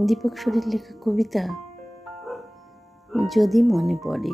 দীপক সুরের লেখা কবিতা যদি মনে পড়ে।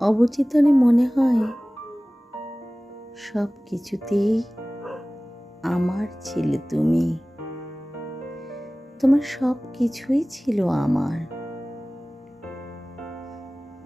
অবচেতনে মনে হয়, সব কিছুতেই আমার ছিলে তুমি। তোমার সব কিছুই ছিল আমার।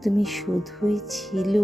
তুমি শুধুই ছিল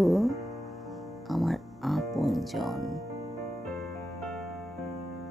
আমার আপনজন।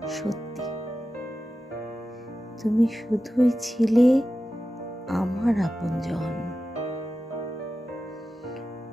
সত্যি। তুমি শুধুই ছিলে আমার আপন আপনজন।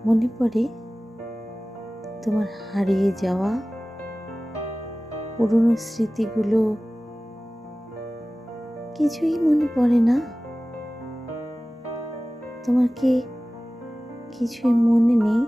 মনে পড়ে তোমার হারিয়ে যাওয়া পুরনো স্মৃতিগুলো। কিছুই মনে পড়ে না। তোমার কি কিছুই মনে নেই।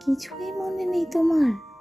কিছুই মনে নেই তোমার।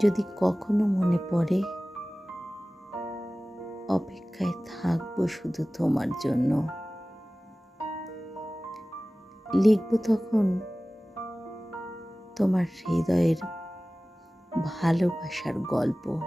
যদি কখনো মনে পড়ে, অপেক্ষায় থাকব শুধু তোমার জন্য। লিখব তখন তোমার হৃদয়ের ভালোবাসার গল্প।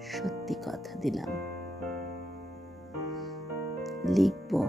সত্যি কথা দিলাম। লিখব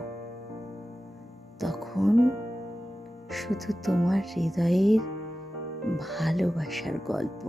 তখন শুধু তোমার হৃদয়ের ভালোবাসার গল্প।